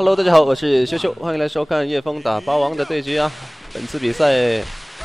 Hello，大家好，我是秀秀，欢迎来收看叶枫打包王的对局啊。本次比赛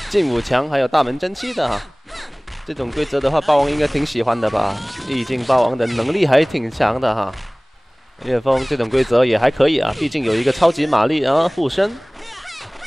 进五强还有大门真七的哈，这种规则的话，包王应该挺喜欢的吧？毕竟包王的能力还挺强的哈。叶枫这种规则也还可以啊，毕竟有一个超级玛丽啊护身。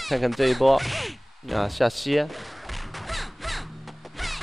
看看这一波啊下歇，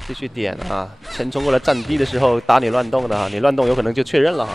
继续点啊，前冲过来站低的时候打你乱动的哈，你乱动有可能就确认了哈。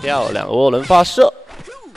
漂亮，涡轮发射，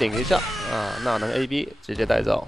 顶一下啊，那能 A B 直接带走。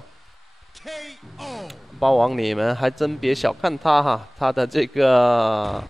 包王，你们还真别小看他哈，他的这个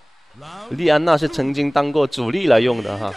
莉安娜是曾经当过主力来用的哈，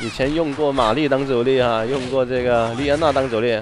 以前用过玛丽当主力哈，用过这个莉安娜当主力。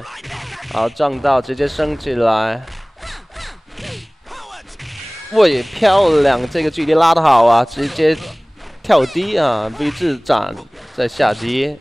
好，撞到直接升起来，喂，漂亮，这个距离拉得好啊，直接跳低啊，V 字斩再下低。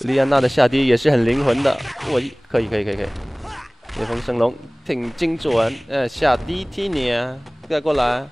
莉安娜的下低也是很灵魂的，我一可以可以可以可以，夜风升龙挺精准，呃下低踢你，再过来，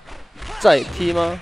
再踢吗？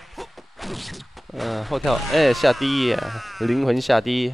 嗯后跳，哎下低，灵魂下低。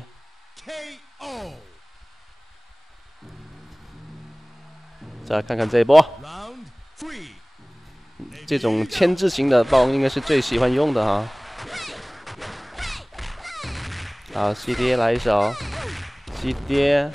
再看看这一波，这种牵制型的包应该是最喜欢用的哈。好，C D 来一手。击跌，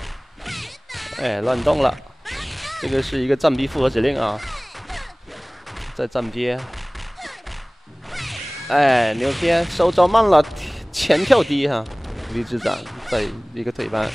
哎，乱动了，这个是一个战逼复合指令啊，再战逼，哎，牛逼，收招慢了，前跳低哈，V 字斩，再一个腿扳，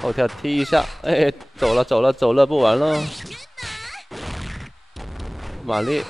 后跳踢一下，哎，走了走了走了，不玩了，玛丽，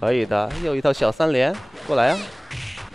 可以的，又一套小三连，过来啊，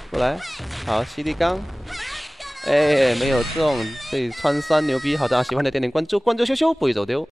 过来，好，CD 刚。哎，没有中，这穿三牛逼，好的，喜欢的点点关注，关注羞羞不会走丢。